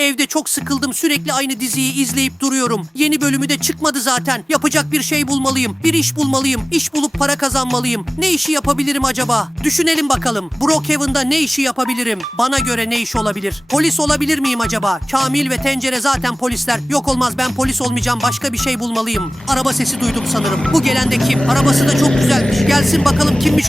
Evde çok sıkıldım. Sürekli aynı diziyi izleyip duruyorum. Yeni bölümü de çıkmadı zaten. Yapacak bir şey bulmalıyım. Bir iş bulmalıyım. İş bulup para kazanmalıyım. Ne işi yapabilirim acaba? Düşünelim bakalım. Brookhaven'da ne işi yapabilirim? Bana göre ne iş olabilir? Polis olabilir miyim acaba? Kamil ve Tencere zaten polisler. Yok olmaz ben polis olmayacağım. Başka bir şey bulmalıyım. Araba sesi duydum sanırım. Bu gelen de kim? Arabası da çok güzelmiş. Gelsin bakalım kimmiş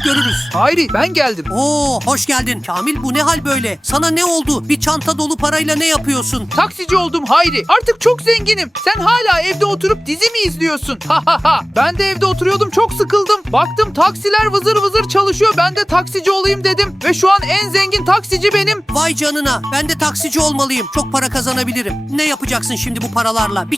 görürüz. Hayri ben geldim. Oo, hoş geldin. Kamil bu ne hal böyle? Sana ne oldu? Bir çanta dolu parayla ne yapıyorsun? Taksici oldum Hayri. Artık çok zenginim. Sen hala evde oturup dizi mi izliyorsun? Ha ha ha. Ben de evde oturuyordum çok sıkıldım. Baktım taksiler vızır vızır çalışıyor. Ben de taksici olayım dedim. Ve şu an en zengin taksici benim. Vay canına. Ben de taksici olmalıyım. Çok para kazanabilirim. Ne yapacaksın şimdi bu paralarla? Bir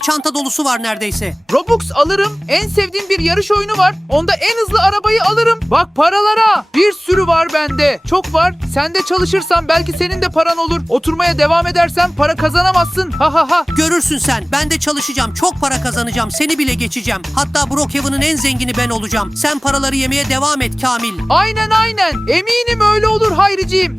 çanta dolusu var neredeyse. Robux alırım. En sevdiğim bir yarış oyunu var. Onda en hızlı arabayı alırım. Bak paralara. Bir sürü var bende. Çok var. Sen de çalışırsan belki senin de paran olur. Oturmaya devam edersen para kazanamazsın. Ha ha ha. Görürsün sen. Ben de çalışacağım. Çok para kazanacağım. Seni bile geçeceğim. Hatta Brookhaven'ın en zengini ben olacağım. Sen paraları yemeye devam et Kamil. Aynen aynen. Eminim öyle olur Hayriciğim.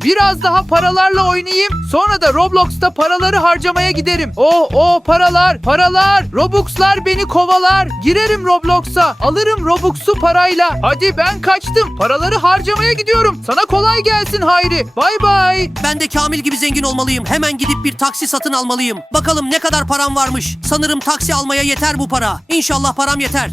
Biraz daha paralarla oynayayım. Sonra da Roblox'ta paraları harcamaya giderim. Oh oh paralar, paralar. Robux'lar beni kovalar. Girerim Roblox'a. Alırım Robux'u parayla. Hadi ben kaçtım. Paraları harcamaya gidiyorum. Sana kolay gelsin Hayri. Bay bay. Ben de Kamil gibi zengin olmalıyım. Hemen gidip bir taksi satın almalıyım. Bakalım ne kadar param varmış. Sanırım taksi almaya yeter bu para. İnşallah param yeter.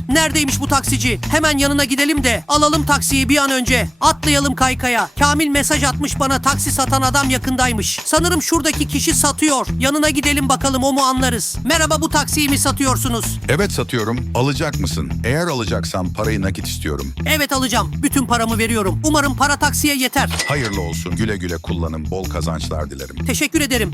Neredeymiş bu taksici? Hemen yanına gidelim de alalım taksiyi bir an önce. Atlayalım kaykaya. Kamil mesaj atmış bana taksi satan adam yakındaymış. Sanırım şuradaki kişi satıyor. Yanına gidelim bakalım o mu anlarız. Merhaba bu taksiyi mi satıyorsunuz? Evet satıyorum. Alacak mısın? Eğer alacaksan parayı nakit istiyorum. Evet alacağım. Bütün paramı veriyorum. Umarım para taksiye yeter. Hayırlı olsun. Güle güle kullanın. Bol kazançlar dilerim. Teşekkür ederim.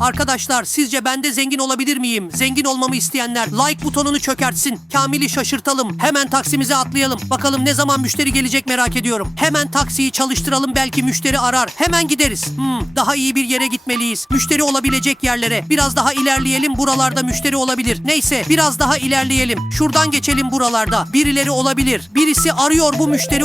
Arkadaşlar sizce ben de zengin olabilir miyim? Zengin olmamı isteyenler like butonunu çökertsin. Kamil'i şaşırtalım. Hemen taksimize atlayalım. Bakalım ne zaman müşteri gelecek merak ediyorum. Hemen taksiyi çalıştıralım belki müşteri arar. Hemen gideriz. Hmm, daha iyi bir yere gitmeliyiz. Müşteri olabilecek yerlere. Biraz daha ilerleyelim buralarda müşteri olabilir. Neyse biraz daha ilerleyelim. Şuradan geçelim buralarda. Birileri olabilir. Birisi arıyor bu müşteri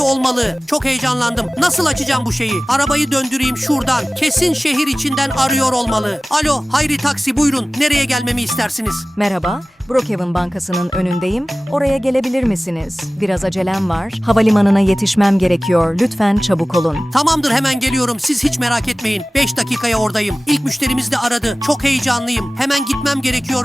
olmalı. Çok heyecanlandım. Nasıl açacağım bu şeyi? Arabayı döndüreyim şuradan. Kesin şehir içinden arıyor olmalı. Alo Hayri Taksi buyurun. Nereye gelmemi istersiniz? Merhaba, Brookhaven Bankası'nın önündeyim. Oraya gelebilir misiniz? Biraz acelem var. Havalimanına yetişmem gerekiyor. Lütfen çabuk olun. Tamamdır hemen geliyorum. Siz hiç merak etmeyin. 5 dakikaya oradayım. İlk müşterimiz de aradı. Çok heyecanlıyım. Hemen gitmem gerekiyor.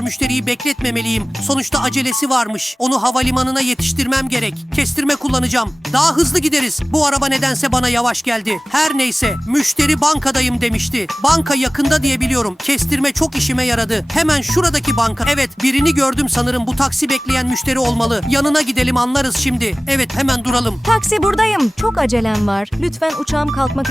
Müşteriyi bekletmemeliyim. Sonuçta acelesi varmış. Onu havalimanına yetiştirmem gerek. Kestirme kullanacağım. Daha hızlı gideriz. Bu araba nedense bana yavaş geldi. Her neyse. Müşteri bankadayım demişti. Banka yakında diye biliyorum. Kestirme çok işime yaradı. Hemen şuradaki banka. Evet birini gördüm sanırım. Bu taksi bekleyen müşteri olmalı. Yanına gidelim anlarız şimdi. Evet hemen duralım. Taksi buradayım. Çok acelem var. Lütfen uçağım kalkmak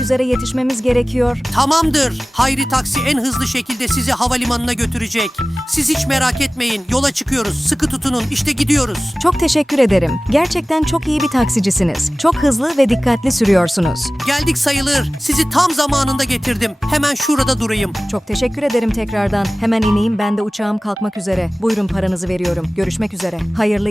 üzere yetişmemiz gerekiyor. Tamamdır. Hayri Taksi en hızlı şekilde sizi havalimanına götürecek. Siz hiç merak etmeyin. Yola çıkıyoruz. Sıkı tutunun. İşte gidiyoruz. Çok teşekkür ederim. Gerçekten çok iyi bir taksicisiniz. Çok hızlı ve dikkatli sürüyorsunuz. Geldik sayılır. Sizi tam zamanında getirdim. Hemen şurada durayım. Çok teşekkür ederim tekrardan. Hemen ineyim ben de uçağım kalkmak üzere. Buyurun paranızı veriyorum. Görüşmek üzere. Hayırlı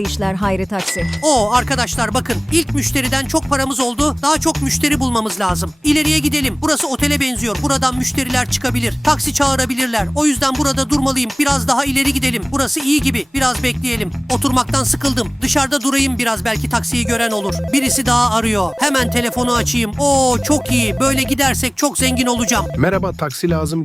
işler Hayri Taksi. Oo arkadaşlar bakın ilk müşteriden çok paramız oldu. Daha çok müşteri bulmamız lazım. İleriye gidelim. Burası otele benziyor. Buradan müşteriler çıkabilir. Taksi çağırabilirler. O yüzden burada durmalıyım. Biraz daha ileri gidelim. Burası iyi gibi. Biraz bekleyelim. Oturmaktan sıkıldım. Dışarıda durayım biraz belki taksiyi gören olur. Birisi daha arıyor. Hemen telefonu açayım. Oo çok iyi. Böyle gidersek çok zengin olacağım. Merhaba taksi lazım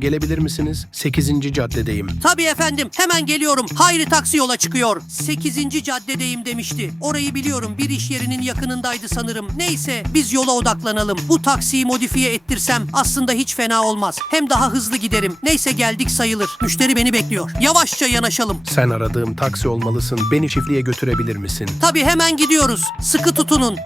gelebilir misiniz? 8. caddedeyim. Tabii efendim. Hemen geliyorum. Hayri taksi yola çıkıyor. 8. caddedeyim demişti. Orayı biliyorum. Bir iş yerinin yakınındaydı sanırım. Neyse biz yola odaklanalım. Bu taksiyi modifiye ettirsem aslında hiç fena olmaz. Hem daha hızlı giderim. Neyse geldik sayılır. Müşteri beni bekliyor. Yavaşça yanaşalım. Sen aradığım taksi olmalısın. Beni çiftliğe götürebilir misin? Tabii hemen gidiyoruz. Sıkı tutunun.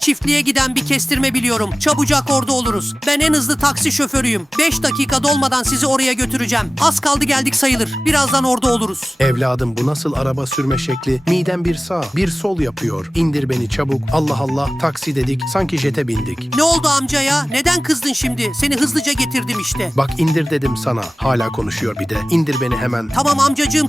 Çiftliğe giden bir kestirme biliyorum. Çabucak orada oluruz. Ben en hızlı taksi şoförüyüm. 5 dakika dolmadan sizi oraya götüreceğim. Az kaldı geldik sayılır. Birazdan orada oluruz. Evladım bu nasıl araba sürme şekli. Midem bir sağ, bir sol yapıyor. İndir beni çabuk. Allah Allah. Taksi dedik. Sanki jete bindik. Ne oldu amca ya? Neden kızdın şimdi? Seni hızlıca getirdim işte. Bak indir dedim sana. Hala konuşuyor bir de. İndir beni hemen. Tamam amcacığım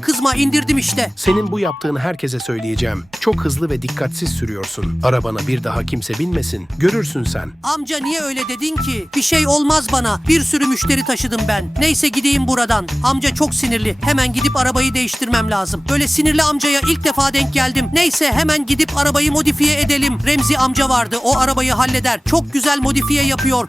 kızma indirdim işte. Senin bu yaptığını herkese söyleyeceğim. Çok hızlı ve dikkatsiz sürüyorsun. Arabana bir daha kimse binmesin. Görürsün sen. Amca niye öyle dedin ki? Bir şey olmaz bana. Bir sürü müşteri taşıdım ben. Neyse gideyim buradan. Amca çok sinirli. Hemen gidip arabayı değiştirmem lazım. Böyle sinirli amcaya ilk defa denk geldim. Neyse hemen gidip arabayı modifiye edelim. Remzi amca vardı. O arabayı halleder. Çok güzel modifiye yapıyor.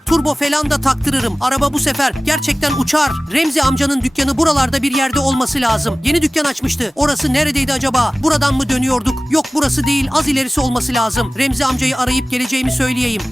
Turbo falan da taktırırım. Araba bu sefer gerçekten uçar. Remzi amcanın dükkanı buralarda bir yerde olması lazım. Yeni dükkan açmıştı. Orası neredeydi acaba? Buradan mı dönüyorduk? Yok burası değil. Az ilerisi olması lazım. Remzi amcayı arayıp geleceğimi söyleyeyim.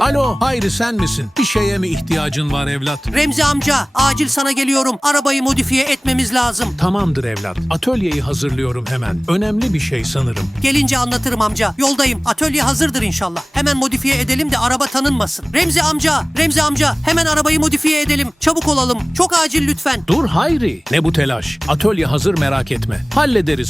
Alo, Hayri sen misin? Bir şeye mi ihtiyacın var evlat? Remzi amca, acil sana geliyorum. Arabayı modifiye etmemiz lazım. Tamamdır evlat. Atölyeyi hazırlıyorum hemen. Önemli bir şey sanırım. Gelince anlatırım amca. Yoldayım. Atölye hazırdır inşallah. Hemen modifiye edelim de araba tanınmasın. Remzi amca, Remzi amca, hemen arabayı modifiye edelim. Çabuk olalım. Çok acil lütfen. Dur Hayri. Ne bu telaş? Atölye hazır merak etme. Hallederiz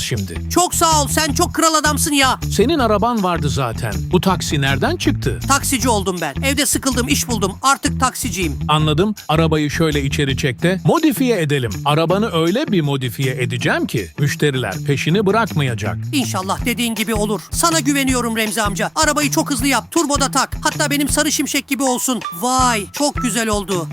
şimdi. Çok sağ ol. Sen çok kral adamsın ya. Senin araban vardı zaten. Bu taksi nereden çıktı? Taksici oldum ben. Evde sıkıldım, iş buldum. Artık taksiciyim. Anladım. Arabayı şöyle içeri çek de modifiye edelim. Arabanı öyle bir modifiye edeceğim ki müşteriler peşini bırakmayacak. İnşallah dediğin gibi olur. Sana güveniyorum Remzi amca. Arabayı çok hızlı yap. Turboda tak. Hatta benim sarı şimşek gibi olsun. Vay çok güzel oldu.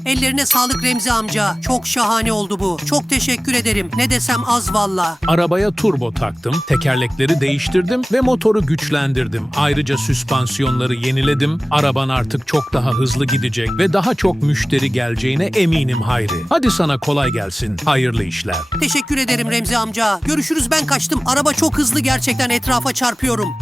Ellerine sağlık Remzi amca. Çok şahane oldu bu. Çok teşekkür ederim. Ne desem az valla. Arabaya turbo taktım, tekerlekleri değiştirdim ve motoru güçlendirdim. Ayrıca süspansiyonları yeniledim. Araban artık çok daha hızlı gidecek ve daha çok müşteri geleceğine eminim Hayri. Hadi sana kolay gelsin. Hayırlı işler. Teşekkür ederim Remzi amca. Görüşürüz ben kaçtım. Araba çok hızlı gerçekten etrafa çarpıyorum.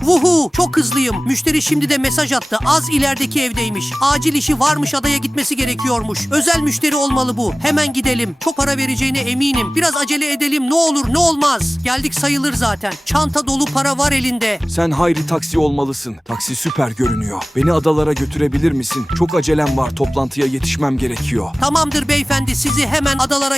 Vuhu çok hızlıyım. Müşteri şimdi de mesaj attı. Az ilerideki evdeymiş. Acil işi varmış adaya gitmesi gerekiyormuş. Özel müşteri olmalı bu. Hemen gidelim. Çok para vereceğine eminim. Biraz acele edelim ne olur ne olmaz. Geldik sayılır zaten. Çanta dolu para var elinde. Sen Hayri taksi olmalısın. Taksi süper görünüyor. Beni adalara götürebilir misin? Çok acelem var. Toplantıya yetişmem gerekiyor. Tamamdır beyefendi sizi hemen adalara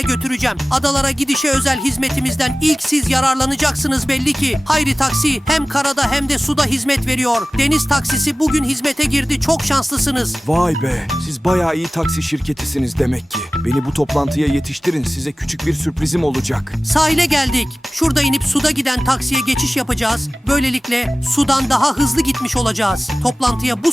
götüreceğim. Adalara gidişe özel hizmetimizden ilk siz yararlanacaksınız belli ki. Hayri Taksi hem karada hem de suda hizmet veriyor. Deniz taksisi bugün hizmete girdi. Çok şanslısınız. Vay be. Siz bayağı iyi taksi şirketisiniz demek ki. Beni bu toplantıya yetiştirin. Size küçük bir sürprizim olacak. Sahile geldik. Şurada inip suda giden taksiye geçiş yapacağız. Böylelikle sudan daha hızlı gitmiş olacağız. Toplantıya bu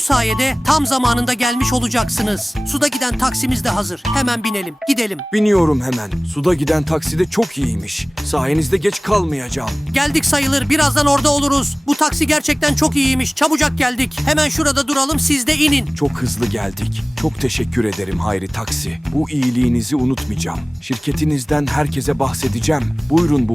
sayede tam zamanında gelmiş olacaksınız. Suda giden taksimiz de hazır. Hemen binelim. Gidelim. Biniyorum hemen. Suda giden taksi de çok iyiymiş. Sayenizde geç kalmayacağım. Geldik sayılır. Birazdan orada oluruz. Bu taksi gerçekten çok iyiymiş. Çabucak geldik. Hemen şurada duralım. Siz de inin. Çok hızlı geldik. Çok teşekkür ederim Hayri Taksi. Bu iyiliğinizi unutmayacağım. Şirketinizden herkese bahsedeceğim. Buyurun bu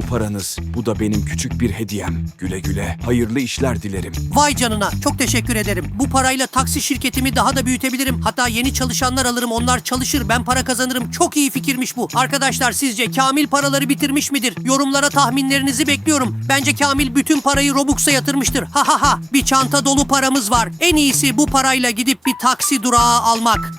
paranız. Bu da benim küçük bir hediyem. Güle güle. Hayırlı işler dilerim. Vay canına. Çok teşekkür ederim. Bu parayla taksi şirketimi daha da büyütebilirim. Hatta yeni çalışanlar alırım. Onlar çalışır. Ben para kazanırım. Çok iyi fikirmiş bu. Arkadaşlar sizce Kamil paraları bitirmiş midir? Yorumlara tahminlerinizi bekliyorum. Bence Kamil bütün parayı Robux'a yatırmıştır. Ha ha ha. Bir çanta dolu paramız var. En iyisi bu parayla gidip bir taksi durağı almak.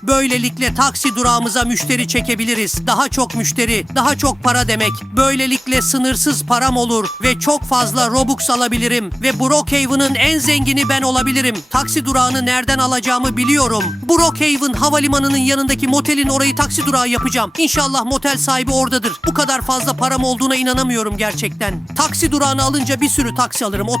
Böylelikle taksi durağımıza müşteri çekebiliriz. Daha çok müşteri, daha çok para demek. Böylelikle sınırsız param olur ve çok fazla Robux alabilirim ve Brookhaven'ın en zengini ben olabilirim. Taksi durağını nereden alacağımı biliyorum. Brookhaven havalimanının yanındaki motelin orayı taksi durağı yapacağım. İnşallah motel sahibi oradadır. Bu kadar fazla param olduğuna inanamıyorum gerçekten. Taksi durağını alınca bir sürü taksi alırım. O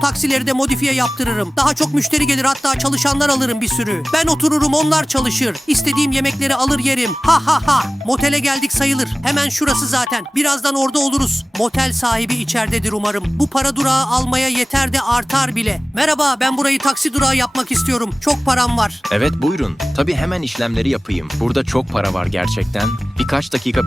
taksileri de modifiye yaptırırım. Daha çok müşteri gelir hatta çalışanlar alırım bir sürü. Ben otururum onlar çalışır. İstediğim yemekleri alır yerim. Ha ha ha. Motele geldik sayılır. Hemen şurası zaten. Birazdan orada oluruz. Motel sahibi içeridedir umarım. Bu para durağı almaya yeter de artar bile. Merhaba ben burayı taksi durağı yapmak istiyorum. Çok param var. Evet buyurun. Tabii hemen işlemleri yapayım. Burada çok para var gerçekten. Birkaç dakika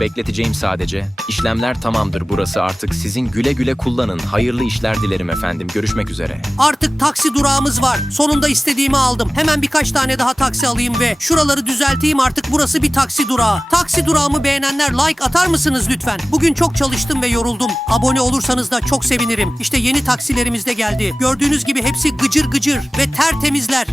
bekleteceğim sadece. İşlemler tamamdır burası artık sizin güle güle kullanın. Hayırlı işler dilerim efendim. Görüşmek üzere. Artık taksi durağımız var. Sonunda istediğimi aldım. Hemen birkaç tane daha taksi alayım ve şuraları düzelteyim artık burası bir taksi durağı. Taksi durağımı beğenenler like atar mısınız lütfen? Bugün çok çalıştım ve yoruldum. Abone olursanız da çok sevinirim. İşte yeni taksilerimiz de geldi. Gördüğünüz gibi hepsi gıcır gıcır ve tertemizler.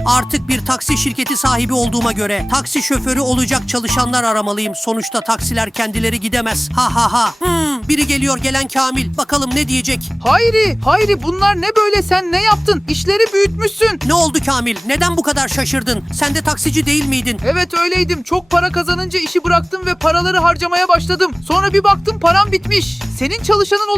Artık bir taksi şirketi şirketi sahibi olduğuma göre taksi şoförü olacak çalışanlar aramalıyım. Sonuçta taksiler kendileri gidemez. Ha ha ha. Hmm, biri geliyor gelen Kamil. Bakalım ne diyecek? Hayri, Hayri bunlar ne böyle sen ne yaptın? İşleri büyütmüşsün. Ne oldu Kamil? Neden bu kadar şaşırdın? Sen de taksici değil miydin? Evet öyleydim. Çok para kazanınca işi bıraktım ve paraları harcamaya başladım. Sonra bir baktım param bitmiş. Senin çalışanın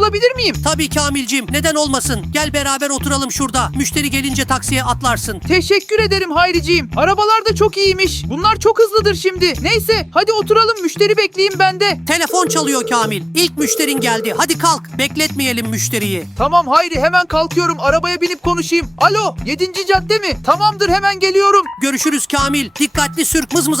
olabilir miyim? Tabii Kamilcim. Neden olmasın? Gel beraber oturalım şurada. Müşteri gelince taksiye atlarsın. Teşekkür ederim Hayriciğim. Arabalar da çok iyiymiş. Bunlar çok hızlıdır şimdi. Neyse hadi oturalım müşteri bekleyeyim ben de. Telefon çalıyor Kamil. İlk müşterin geldi. Hadi kalk. Bekletmeyelim müşteriyi. Tamam Hayri hemen kalkıyorum. Arabaya binip konuşayım. Alo 7. cadde mi? Tamamdır hemen geliyorum. Görüşürüz Kamil. Dikkatli sür. Mızmız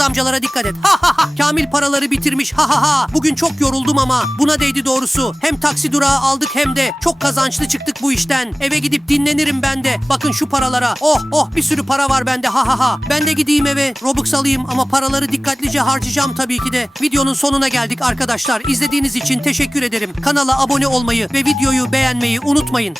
amcalara dikkat et. Ha ha ha. Kamil paraları bitirmiş. Ha ha ha. Bugün çok yoruldum ama buna değdi doğrusu. Hem taksi durağı aldık hem de çok kazançlı çıktık bu işten. Eve gidip dinlenirim ben de. Bakın şu paralara. Oh oh bir sürü para var bende. Ha ha ha. De gideyim eve Robux alayım ama paraları dikkatlice harcayacağım tabii ki de. Videonun sonuna geldik arkadaşlar. İzlediğiniz için teşekkür ederim. Kanala abone olmayı ve videoyu beğenmeyi unutmayın.